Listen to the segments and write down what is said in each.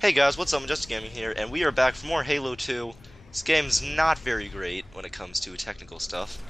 Hey guys, what's up? I'm Just Gaming here, and we are back for more Halo 2. This game's not very great when it comes to technical stuff.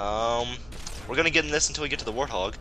Um, we're gonna get in this until we get to the Warthog,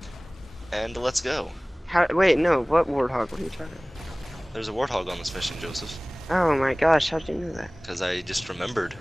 and let's go. How, wait, no, what warthog? What are you talking about? There's a Warthog on this mission, Joseph, Oh my gosh, how'd you know that? because I just remembered.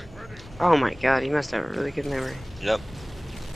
Oh my god, you must have a really good memory. Yep.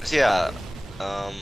So yeah, um...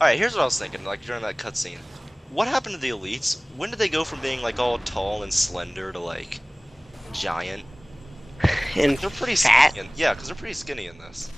Alright, here's what I was thinking, like, during that cutscene. What happened to the elites? When did they go from being, like, all tall and slender to, like, giant? And They're pretty fat. skinny. In, yeah, because they're pretty skinny in this.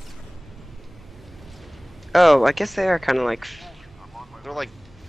Oh, I guess they are kind of like They're like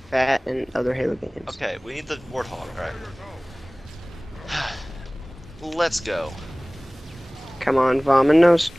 fat in other Halo games. Okay, we need the warthog, alright. Let's go. Come on, Vominos.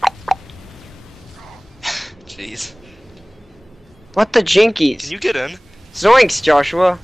Jeez. What the jinkies? Can you get in? Zoinks, Joshua.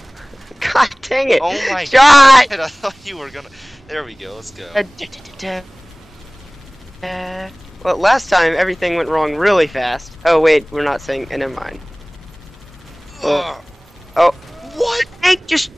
God dang it. Oh my Shot! god! I thought you were gonna. There we go, let's go. Uh, da- da- da-. Uh, Well, last time everything went wrong really fast. Oh wait, we're not saying. Uh, never mind. Ugh. Oh. What? Hey, just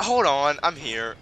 Hold on, I'm here.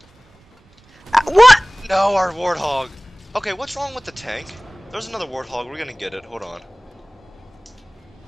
uh, what? No, our warthog. Okay, what's wrong with the tank? There's another warthog, we're gonna get it. Hold on.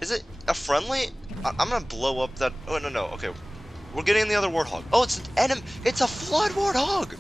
Is it a friendly? I I'm gonna blow up that. Oh, no, no, okay. We're getting the other warthog. Oh, it's an enemy. It's a flood warthog!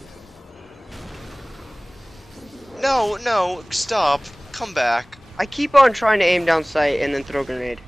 No, no, stop. Come back. I keep on trying to aim down sight and then throw a grenade.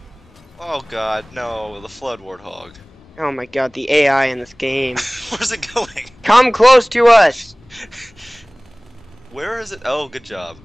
Oh god, no, the flood warthog. Oh my god, the AI in this game. Where's it going? Come close to us! Where is it? Oh, good job.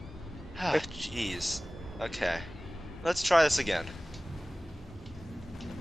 Ah, jeez. Okay. Let's try this again.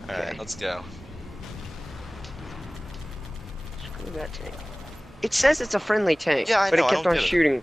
Alright, Okay. let's go. Screw that tank. It says it's a friendly tank, Yeah, I but know, it kept on get it. shooting.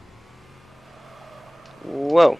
Whoa.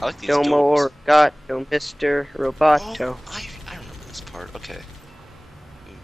I like these Domo. Orgato, Mr. Roboto. Oh, I, I remember this part. Okay.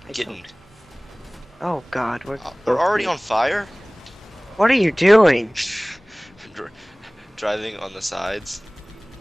I Getting. Oh god, we're, Uh, we're already on fire? What are you doing? Dr- Driving on the sides?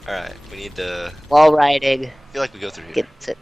Alright, we need the... Wall riding. I feel like we go through here. Gets it.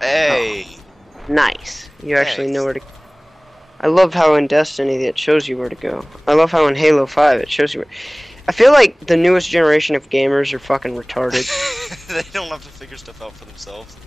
Hey! Nice. You actually know where to. I love how in Destiny it shows you where to go. I love how in Halo 5 it shows you where. I feel like the newest generation of gamers are fucking retarded. they don't have to figure stuff out for themselves.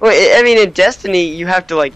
well, I I mean, in Destiny you have to like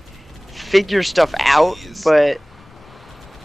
figure stuff out, Jeez. but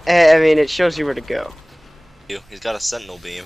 eh, I mean, it shows you where to go. You, He's got a sentinel beam.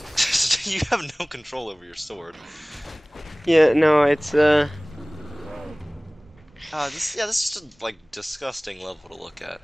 you have no control over your sword. Yeah, no, it's uh. Uh, this, yeah, this is just like disgusting level to look at.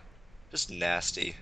Just nasty.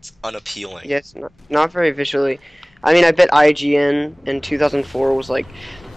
It's unappealing. Yeah, not, not very visually. I mean, I bet IGN in 2004 was like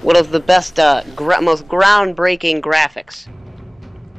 one of the best, uh, gra- most groundbreaking graphics.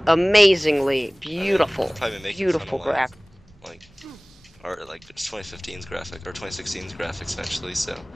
Amazingly beautiful, beautiful graphics. Or like it's 2015's graphic or 2016's graphics actually. So,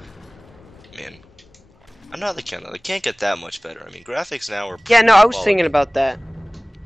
man, I'm not the can They can't get that much better. I mean, graphics now are. Yeah, no, I was quality. thinking about that.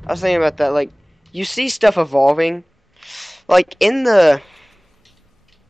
I was thinking about that. Like, you see stuff evolving. Like in the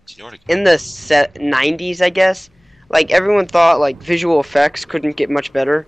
you know where to go? in the set 90s, I guess. Like everyone thought like visual effects couldn't get much better.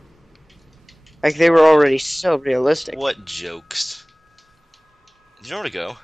Like they were already so realistic. What jokes? Do you know where to go?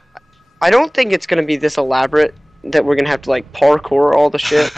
I don't think it's gonna be this elaborate that we're gonna have to like parkour all the shit.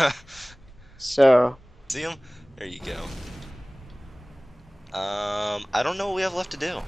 so See him? There you go. Um, I don't know what we have left to do.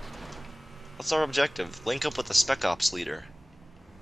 What's our objective? Link up with the Spec Ops leader.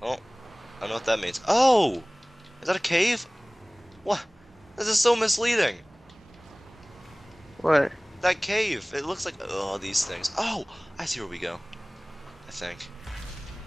Oh, I don't know what that means. Oh! Is that a cave? What? This is so misleading. what? That cave. It looks like oh these things. Oh, I see where we go. I think.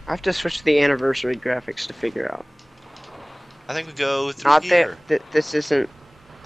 I have to switch to the anniversary graphics to figure out. I think we go through Not here. that th- this isn't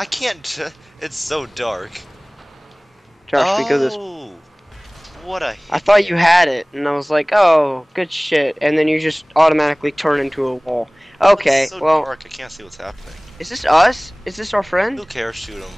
I can't. It's so dark. Josh because it's oh, what a. I thought you had it, and I was like, oh, good shit. And then you just automatically turn into a wall. Okay, so well, dark. I can't see what's happening. is this us? Is this our friend? Who cares? Shoot them.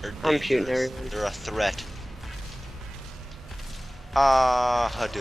They're I'm shooting everyone. They're a threat. Ah, do.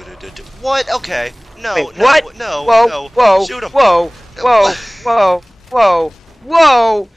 What? Okay. No. Wait, no, what? No. Whoa, no. whoa, Shoot him. whoa, whoa, whoa, whoa, whoa.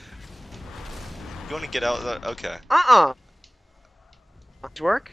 You want to get out? Of the... Okay. Uh-uh. Does work?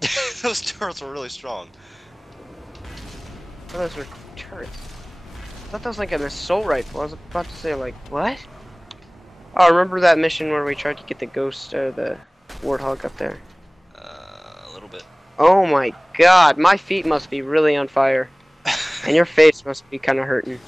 Those turrets were really strong. Oh, those were turrets. I thought that was like an assault rifle. I was about to say, like, what? Oh, remember that mission where we tried to get the ghost, uh, the warthog up there? Uh, a little bit. Oh my god, my feet must be really on fire. And your face must be kind of hurting.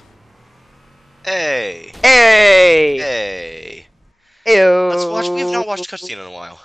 hey. Hey! Hey. Ew. Let's watch. We have not watched cutscene in a while.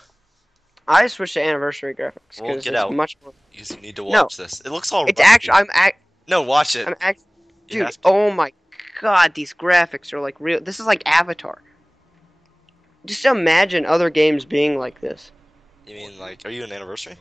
I switched to anniversary graphics Well, get it's out. much more. You need to No. watch this. It looks all. It's actually I'm act No, watch it. I'm act dude. Oh my god, these graphics are like real. This is like Avatar. Just imagine other games being like this. You mean like? Are you an anniversary?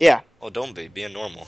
Yeah. Oh, don't be. Being normal.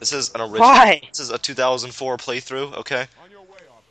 This is an original. Why? This is a 2004 playthrough. Okay.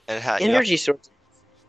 And it ha- you, have, Energy source.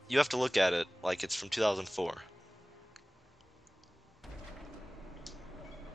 you have to look at it like it's from 2004.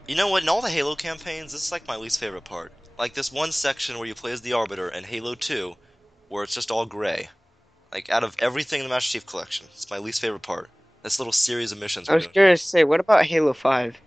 You know what? In all the Halo campaigns, this is like my least favorite part. Like this one section where you play as the Arbiter in Halo 2, where it's just all gray. Like out of everything in the Master Chief Collection, it's my least favorite part. This little series of missions. I was gonna say, what about Halo Five?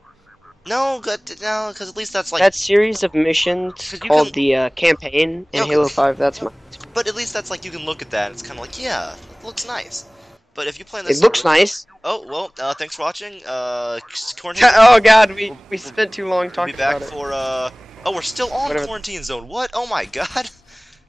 No, good. No, because at least that's like. that series of missions called can- the uh, campaign in No, Halo Five. That's my. But at least that's like you can look at that. and It's kind of like yeah, it looks nice. But if you play in It this, looks nice. Oh well, uh, thanks for watching. Uh, Corn oh god, we we spent too long We'll be back for uh. Oh, we're still on Whatever. quarantine zone. What? Oh my god.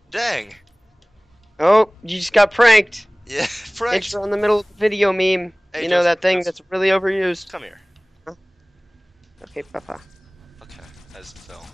Dang. Oh, you just got pranked. Yeah, Frank. Intro in the middle video meme. Hey, you know Joseph, that thing Joseph. that's really overused. Come here. Okay, papa. Okay, I just fell.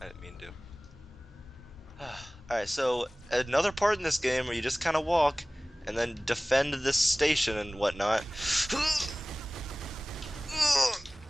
I didn't mean to. Alright, so another part in this game where you just kind of walk and then defend this station and whatnot.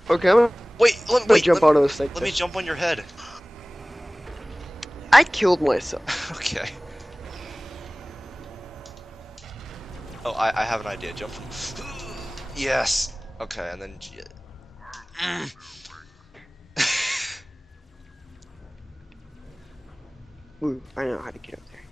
Okay, I'm gonna wait, let, gonna wait, jump let, out of this thing. let me jump on your head. I killed myself. okay. Oh, I, I have an idea. Jump from. yes. Okay, and then. Ooh, I know how to get up there.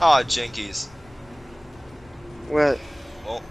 Ah, Aw, jinkies. What? Well,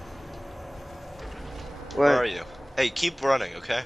What? where are you? Hey, keep running, okay?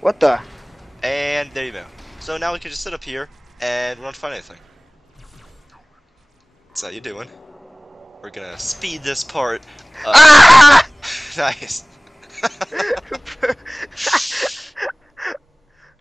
What the? And there you go. So now we can just sit up here and we don't find anything. What's that you doing? We're gonna speed this part. Uh, Ah! nice.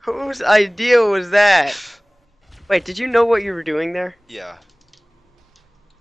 Whose idea was that? Wait, did you know what you were doing there? yeah.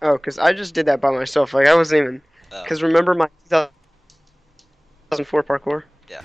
Oh, because I just did that by myself. Like, I wasn't even. Oh. Because remember my 2004 parkour? Yeah.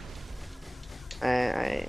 I, I.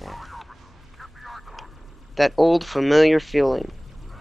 That old familiar feeling.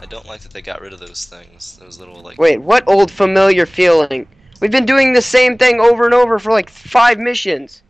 I don't like that they got rid of those things. Those little like. Wait, what old familiar feeling? We've been doing the same thing over and over for like five missions.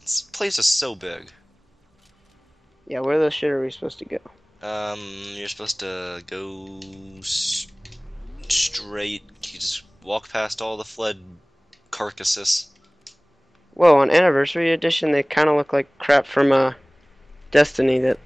This place is so big. Yeah, where the shit are we supposed to go? Um, you're supposed to go straight. You just walk past all the flood carcasses. Whoa, on Anniversary Edition, they kind of look like crap from uh, Destiny that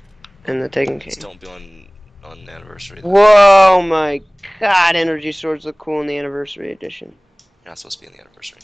in the Taken Just don't be on on the anniversary. though. Whoa, my God! Energy swords look cool in the Anniversary Edition. You're not supposed to be in the anniversary.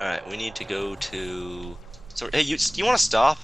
Alright, we need to go to... So, hey, you, you want to stop?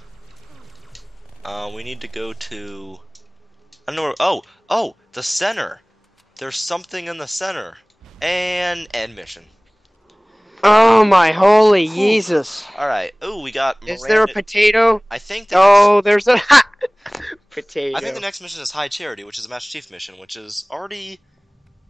Uh, we need to go to... I don't know where... Oh! Oh! The center! There's something in the center. And admission. Oh my holy Whew. Jesus! Alright. Oh, we got Is there a potato? I think the Oh, there's a potato. I think the next mission is High Charity, which is a Master Chief mission, which is already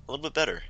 a little bit better.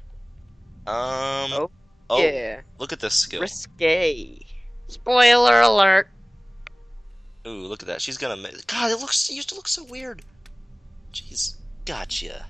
Um... Oh, Oh, yeah, look at this skill. risque. Spoiler alert. Ooh, look at that. She's gonna. God, it looks. It used to look so weird. Jeez, gotcha.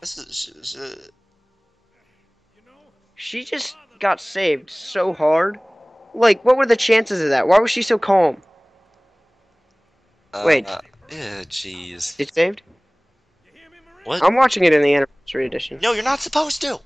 This is. sh- She just got saved so hard. Like, what were the chances of that? Why was she so calm? Uh, Wait. Uh, yeah, jeez. Did saved? What? I'm watching it in the Anniversary Edition. No, you're not supposed to.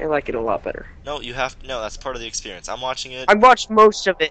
I like it a lot better. No, you have. To. No, that's part of the experience. I'm watching it. I watched most of it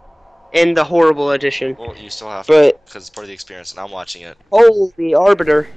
in the horrible edition. Well, you still have to But because it's part of the experience, and I'm watching it. holy arbiter.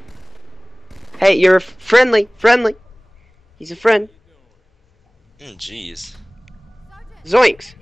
Hey, you're friendly, friendly. He's a friend. Mm, Jeez. Zoinks.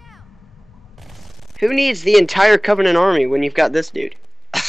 Who needs the entire Covenant army when you've got this dude?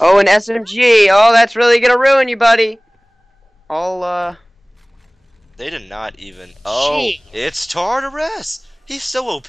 Oh, an SMG. Oh, that's really gonna ruin you, buddy. I'll, uh... they did not even. Oh, Jeez. it's Tartarus. He's so OP.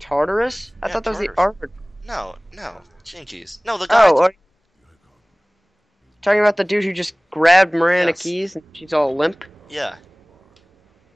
Tartarus? I Yeah, thought that was the Tartarus. arbiter. No, no, Jinkies. No, the guy. Oh, talking about the dude who just grabbed Miranda Yes. Keyes and she's all limp? yeah.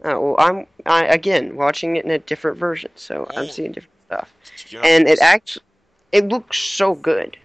Oh, well, I'm, I, again, watching it in a different version, so I'm Oh. seeing different stuff. You're And it actually, it looks so good.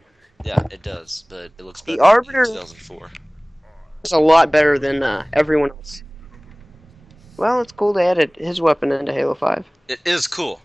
Yeah, it does, but it looks The better. than Arbiter- 2004. It's a lot better than uh, everyone else. Well, it's cool they added his weapon into Halo 5. It is cool.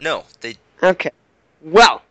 No, they. Okay. Well,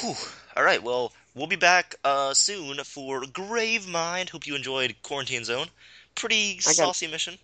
Whew. All right. Well, we'll be back uh, soon for Gravemind. Hope you enjoyed Quarantine Zone. Pretty saucy mission.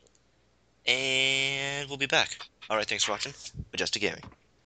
And we'll be back. All right. Thanks for watching. Majestic Gaming.